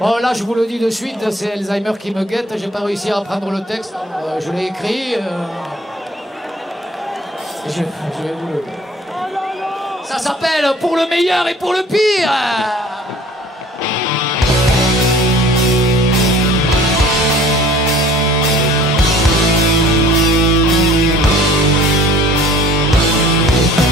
Bon, là, je vous le dis de suite, c'est Alzheimer qui me guette. J'ai pas réussi à apprendre le texte. Euh, je l'ai écrit. euh. Ça s'appelle Pour le meilleur et pour le pire.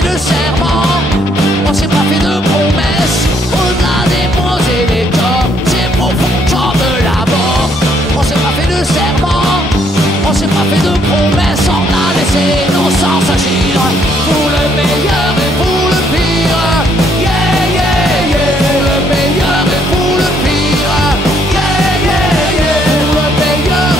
fait de serment, on s'est pas fait de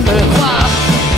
me croire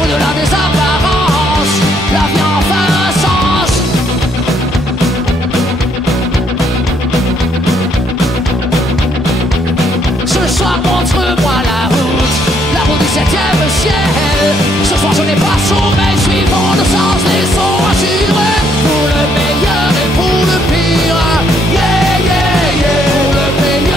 Au-delà des apparences La vie a enfin un sens. Ce soir contre moi la route. La route du septième ciel. Ce soir je n'ai pas son